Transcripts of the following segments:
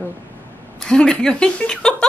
Go.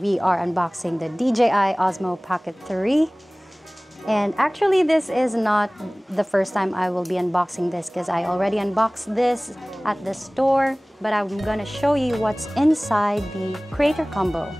We are unboxing the DJI Osmo Pocket 3. And actually, this is not the first time I will be unboxing this because I already unboxed this at the store. But I'm gonna show you what's inside the Creator Combo.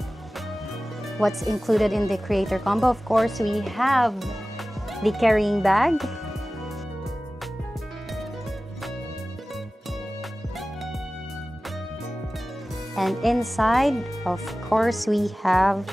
What's included in the Creator Combo, of course, we have the carrying bag, and inside of course we have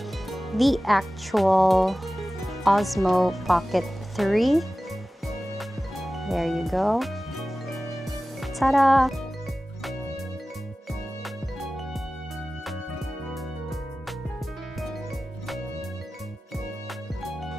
the actual Osmo Pocket 3 there you go. Ta-da!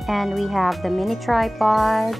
And we have the mini tripod.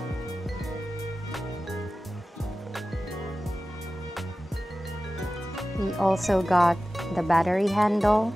We also got the battery handle.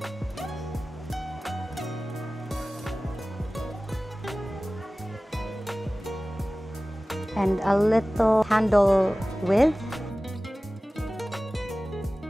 And a little handle width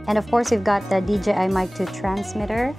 and of course we've got the DJI Mic 2 transmitter.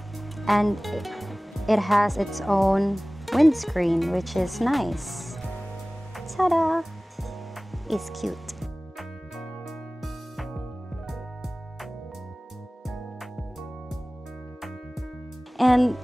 And it has its own windscreen which is nice. Ta-da! It's cute And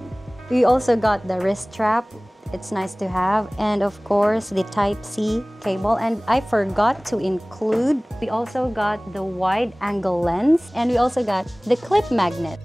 we also got the wrist strap. It's nice to have. And of course, the Type-C cable. And I forgot to include, we also got the wide angle lens. And we also got the clip magnet.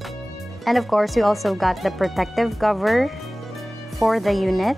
And of course, we also got the protective cover for the unit.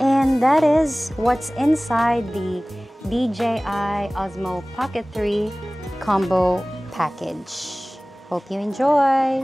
And that is what's inside the DJI Osmo Pocket 3 combo package. Hope you enjoy!